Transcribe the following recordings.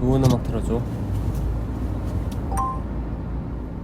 좋은 음악 틀어줘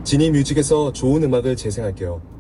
지니 뮤직에서 좋은 음악을 재생할게요.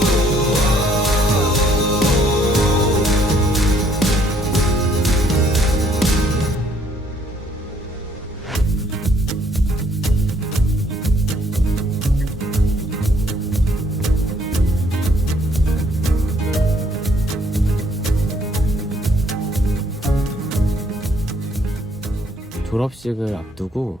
졸업식을 앞두고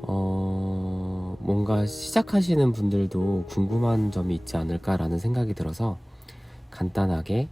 어, 뭔가 시작하시는 분들도 궁금한 점이 있지 않을까라는 생각이 들어서 간단하게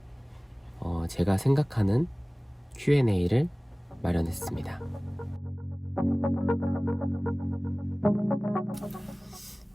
어, 제가 생각하는 Q&A를 마련했습니다.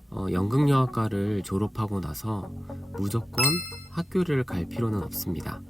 어, 연극영화과를 졸업하고 나서 무조건 학교를 갈 필요는 없습니다.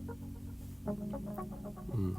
음,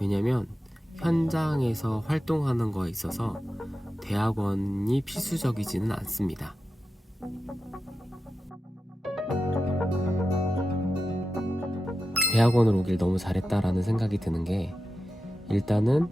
왜냐면 현장에서 활동하는 거에 있어서 대학원이 필수적이지는 않습니다. 대학원을 오길 너무 잘했다라는 생각이 드는 게 일단은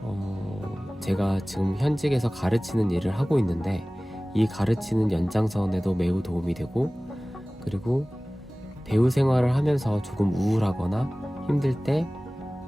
어, 제가 지금 현직에서 가르치는 일을 하고 있는데 이 가르치는 연장선에도 매우 도움이 되고 그리고 배우 생활을 하면서 조금 우울하거나 힘들 때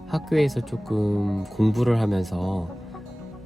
학교에서 조금 공부를 하면서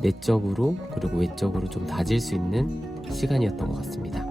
내적으로 그리고 외적으로 좀 다질 수 있는 시간이었던 것 같습니다.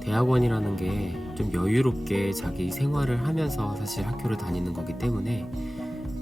대학원이라는 게 좀 여유롭게 자기 생활을 하면서 사실 학교를 다니는 거기 때문에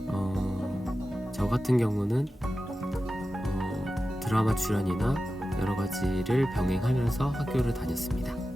어, 저 같은 경우는 어, 드라마 출연이나 여러 가지를 병행하면서 학교를 다녔습니다.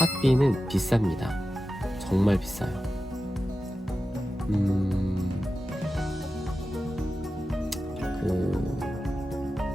학비는 비쌉니다. 정말 비싸요. 음, 그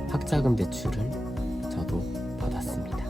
학자금 대출을 저도 받았습니다.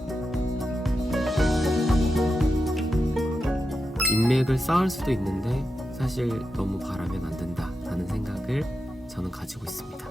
인맥을 쌓을 수도 있는데 사실 너무 바라면 안 된다라는 생각을 저는 가지고 있습니다.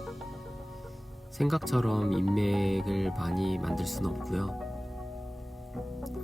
생각처럼 인맥을 많이 만들 수는 없고요.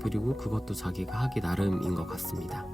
그리고 그것도 자기가 하기 나름인 것 같습니다.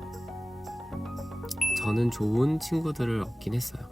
저는 좋은 친구들을 얻긴 했어요.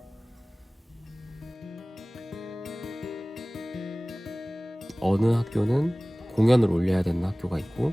어느 학교는 공연을 올려야 되는 학교가 있고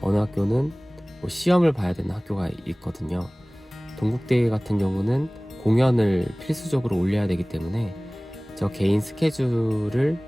어느 학교는 뭐 시험을 봐야 되는 학교가 있거든요. 동국대 같은 경우는 공연을 필수적으로 올려야 되기 때문에 저 개인 스케줄을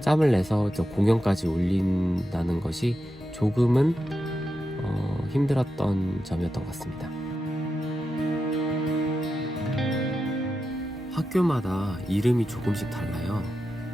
짬을 내서 저 공연까지 올린다는 것이 조금은 어, 힘들었던 점이었던 것 같습니다. 학교마다 이름이 조금씩 달라요.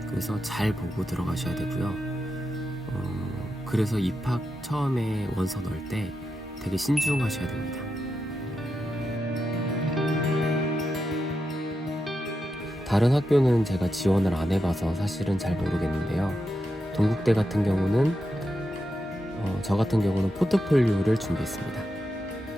그래서 잘 보고 들어가셔야 되고요. 어, 그래서 입학 처음에 원서 넣을 때 되게 신중하셔야 됩니다. 다른 학교는 제가 지원을 안 해봐서 사실은 잘 모르겠는데요. 동국대 같은 경우는 어, 저 같은 경우는 포트폴리오를 준비했습니다.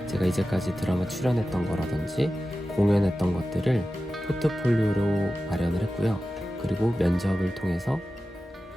제가 이제까지 드라마 출연했던 거라든지 공연했던 것들을 포트폴리오로 마련을 했고요. 그리고 면접을 통해서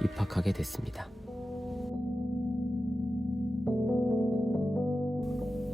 입학하게 됐습니다.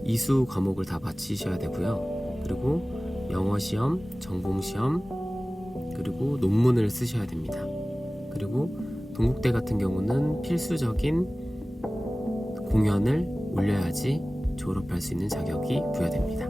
이수 과목을 다 마치셔야 되고요. 그리고 영어 시험, 전공 시험, 그리고 논문을 쓰셔야 됩니다. 그리고 동국대 같은 경우는 필수적인 공연을 올려야지 졸업할 수 있는 자격이 부여됩니다.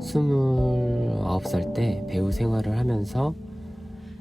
29살 때 배우 생활을 하면서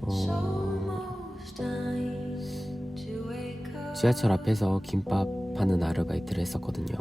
어, 지하철 앞에서 김밥 파는 아르바이트를 했었거든요.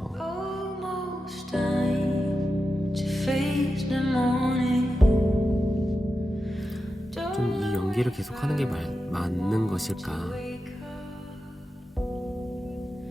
좀 이 연기를 계속 하는 게 말, 맞는 것일까?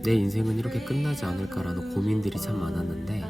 내 인생은 이렇게 끝나지 않을까라는 고민들이 참 많았는데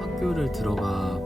학교를 들어가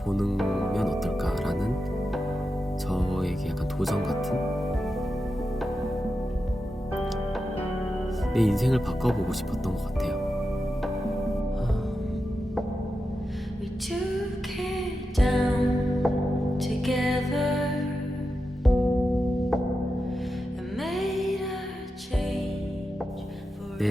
보는 어떨까라는 저에게 약간 도전 같은 내 인생을 바꿔보고 싶었던 것 같아요.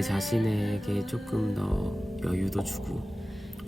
자신에게 조금 더 여유도 주고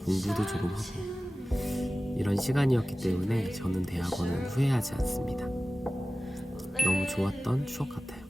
공부도 조금 하고 이런 시간이었기 때문에 저는 대학원은 후회하지 않습니다. 너무 좋았던 추억 같아요.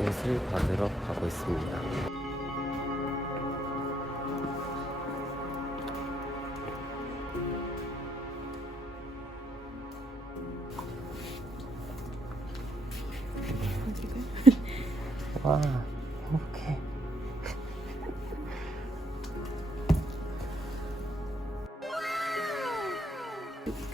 옷을 받으러 가고 있습니다. 와 행복해.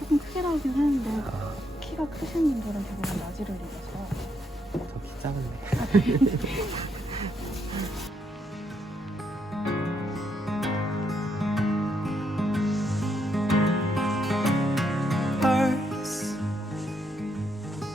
조금 크게 나오긴 하는데 키가 크신 분들은 대부분 나지를 입어서 저키 작은데.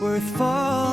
worth falling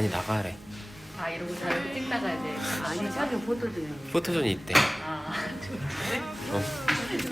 아니 나가래. 아 이러고 다 이렇게 찍다가 이제 아니 사진 포토존 포토존이 있대. 아 어.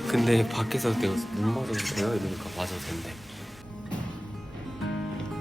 근데 밖에서 내가 물 마셔도 돼요? 이러니까 마셔도 된대.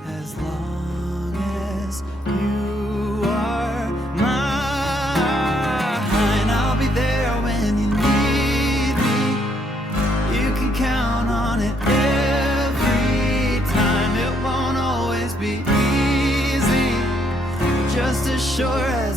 As long as you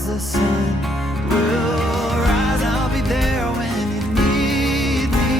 the sun will rise. I'll be there when you need me.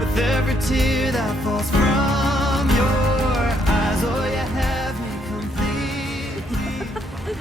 With every tear that falls from your eyes, oh, you have me complete.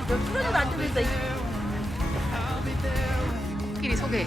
프로는 안 되고 있어 끼리 소개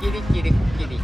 끼리끼리 코끼리